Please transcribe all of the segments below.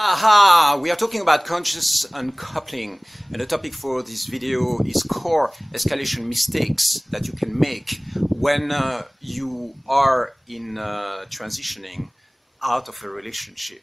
Aha! We are talking about conscious uncoupling, and the topic for this video is core escalation mistakes that you can make when uh, you are in uh, transitioning out of a relationship.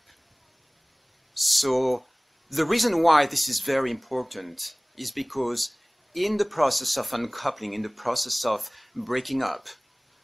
So, the reason why this is very important is because in the process of uncoupling, in the process of breaking up,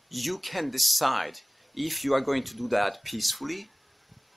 you can decide if you are going to do that peacefully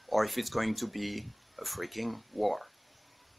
or if it's going to be a freaking war.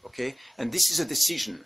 Okay? And this is a decision.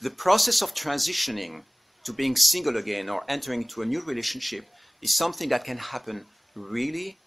The process of transitioning to being single again or entering into a new relationship is something that can happen really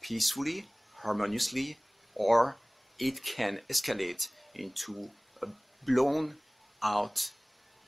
peacefully, harmoniously, or it can escalate into a blown out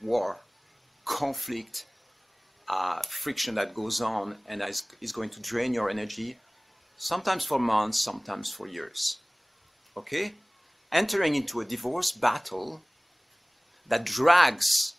war, conflict, uh, friction that goes on and is, is going to drain your energy sometimes for months, sometimes for years. Okay? Entering into a divorce battle that drags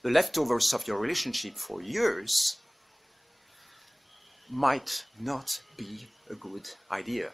the leftovers of your relationship for years might not be a good idea.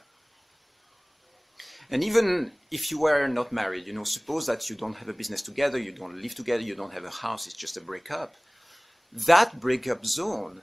And even if you were not married, you know, suppose that you don't have a business together, you don't live together, you don't have a house, it's just a breakup. That breakup zone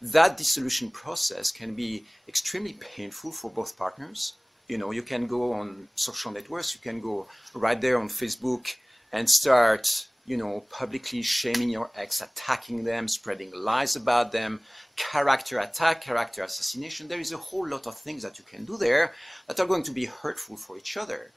that dissolution process can be extremely painful for both partners. You know, you can go on social networks, you can go right there on Facebook and start, you know, publicly shaming your ex, attacking them, spreading lies about them, character attack, character assassination. There is a whole lot of things that you can do there that are going to be hurtful for each other.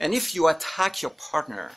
And if you attack your partner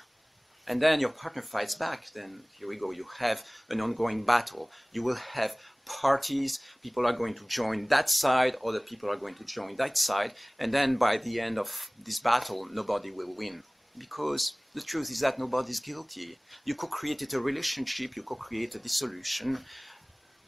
and then your partner fights back, then here we go, you have an ongoing battle. You will have parties, people are going to join that side, other people are going to join that side, and then by the end of this battle, nobody will win. Because the truth is that nobody's guilty. You co-created a relationship, you co-created a dissolution.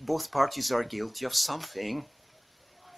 Both parties are guilty of something,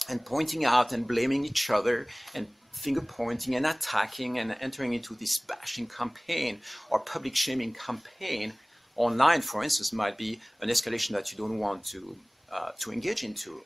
and pointing out and blaming each other and finger pointing and attacking and entering into this bashing campaign or public shaming campaign online, for instance, might be an escalation that you don't want to uh, to engage into.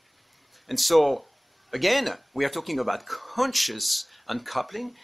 And so, again, we are talking about conscious uncoupling.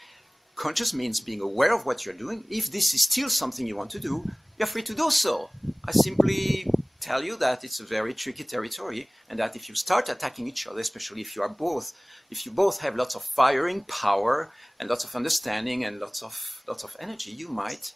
Conscious means being aware of what you're doing. If this is still something you want to do, you're free to do so. I simply tell you that it's a very tricky territory and that if you start attacking each other, especially if you are both, if you both have lots of firing power and lots of understanding and lots of, lots of energy, you might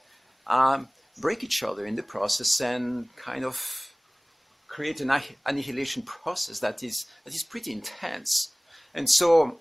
um, break each other in the process and kind of create an annihilation process that is, that is pretty intense. And so,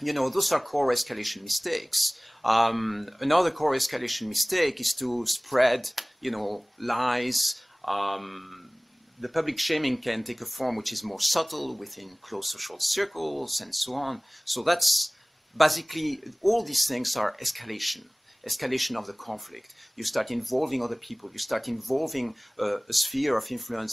you know, those are core escalation mistakes. Um, another core escalation mistake is to spread, you know, lies. Um, the public shaming can take a form which is more subtle within close social circles and so on. So that's basically, all these things are escalation escalation of the conflict. You start involving other people. You start involving uh, a sphere of influence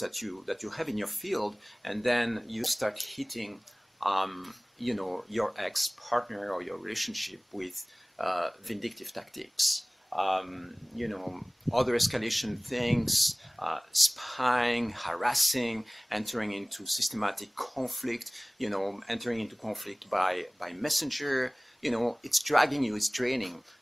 that you that you have in your field, and then you start hitting, um, you know, your ex-partner or your relationship with uh, vindictive tactics. Um, you know, other escalation things, uh, spying, harassing, entering into systematic conflict, you know, entering into conflict by, by messenger, you know, it's dragging you, it's draining.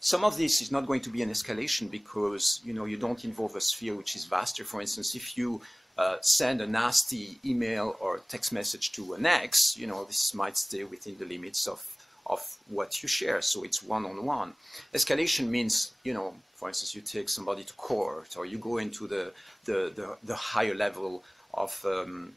Some of this is not going to be an escalation because, you know, you don't involve a sphere which is vaster. For instance, if you uh, send a nasty email or text message to an ex, you know, this might stay within the limits of, of what you share. So it's one-on-one. -on -one. Escalation means, you know, for instance, you take somebody to court or you go into the, the, the, the higher level of, um,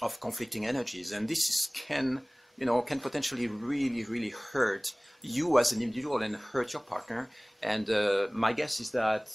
of conflicting energies. And this is, can you know, can potentially really, really hurt you as an individual and hurt your partner. And uh, my guess is that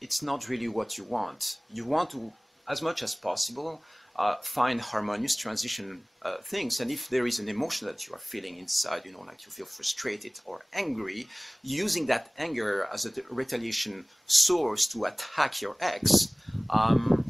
it's not really what you want. You want to, as much as possible, uh, find harmonious transition uh, things. And if there is an emotion that you are feeling inside, you know, like you feel frustrated or angry, using that anger as a retaliation source to attack your ex, um,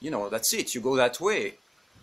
you know, that's it. You go that way,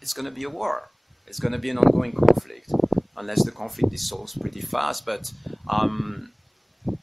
it's going to be a war it's going to be an ongoing conflict unless the conflict dissolves pretty fast. But um,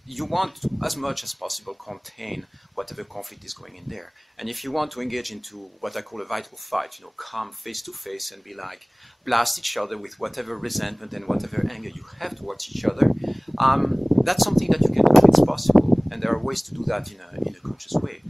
you want, as much as possible, contain whatever conflict is going in there. And if you want to engage into what I call a vital fight, you know, come face to face and be like, blast each other with whatever resentment and whatever anger you have towards each other, um, that's something that you can do. It's possible. And there are ways to do that in a, in a conscious way.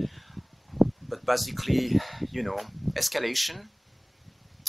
But basically, you know, escalation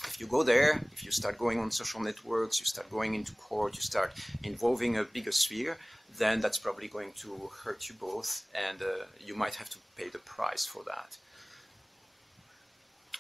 if you go there, if you start going on social networks, you start going into court, you start involving a bigger sphere, then that's probably going to hurt you both, and uh, you might have to pay the price for that.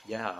Yeah.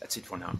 That's it for now.